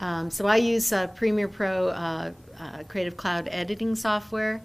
Um, so I use uh, Premiere Pro uh, uh, Creative Cloud editing software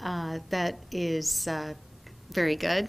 uh, that is uh, very good.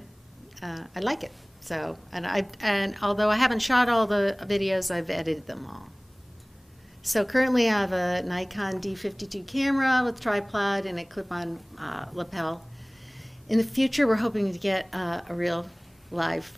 Uh, I like it. So, and I and although I haven't shot all the videos, I've edited them all. So currently I have a Nikon D52 camera with tripod and a clip-on lapel. In the future, we're hoping to get a real live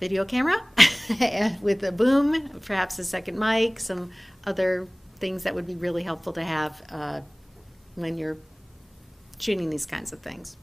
video camera with a boom, perhaps a second mic, some other things that would be really helpful to have uh, when you're shooting these kinds of things.